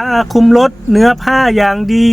ผ้าคลุมรถเนื้อผ้าอย่างดี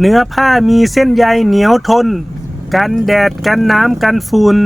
เนื้อผ้ามีเส้นใยเหนียวทน กันแดดกันน้ำกันฝุ่น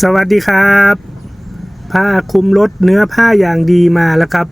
สวัสดีครับ ผ้าคลุมรถเนื้อผ้าอย่างดีมาแล้วครับ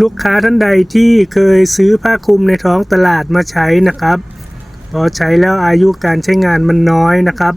ลูกค้าท่านใดที่เคยซื้อผ้าคลุมในท้องตลาดมาใช้นะครับ พอใช้แล้วอายุการใช้งานมันน้อยนะครับ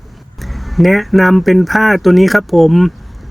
แนะนำเป็นผ้าตัวนี้ครับผม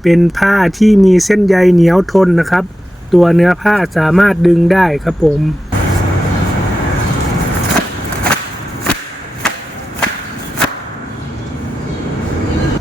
เป็นผ้าที่มีเส้นใยเหนียวทนนะครับ ตัวเนื้อผ้าสามารถดึงได้ครับผม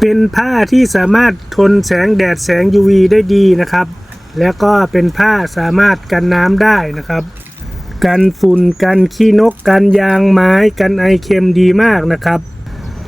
เป็นผ้าที่สามารถทนแสงแดดแสง UV ได้ดีนะครับ แล้วก็เป็นผ้าสามารถกันน้ำได้นะครับ กันฝุ่นกันขี้นก กันยางไม้ กันไอเค็มดีมากนะครับ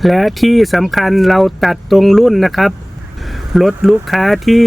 และที่สำคัญเราตัดตรงรุ่นนะครับลดลูกค้าที่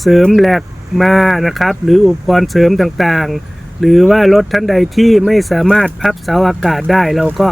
เสริมแหลก มานะครับ หรืออุปกรณ์เสริมต่างๆ หรือว่ารถท่านใดที่ไม่สามารถพับเสาอากาศได้เราก็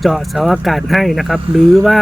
เจาะเสาอากาศให้นะครับ หรือว่า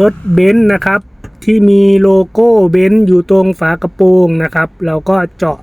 รถเบนซ์นะครับที่มีโลโก้เบนซ์อยู่ตรงฝากระโปรงนะครับ เราก็เจาะ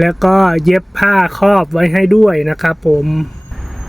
แล้วก็เย็บผ้าครอบไว้ให้ด้วยนะครับ ผม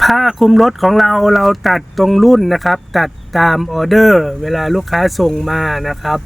ผ้าคลุมรถของเราเราตัดตรงรุ่นนะครับ ตัดตามออเดอร์ เวลาลูกค้าส่งมานะครับ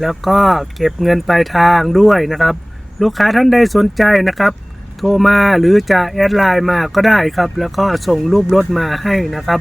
แล้วก็เก็บเงินปลายทางด้วยนะครับ ลูกค้าท่านใดสนใจนะครับ โทรมาหรือจะแอดไลน์มาก็ได้ครับ แล้วก็ส่งรูปรถมาให้นะครับ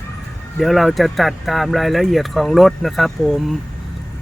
เดี๋ยวเราจะจัดตามรายละเอียดของรถนะครับ ผม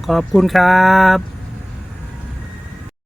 ขอบคุณครับ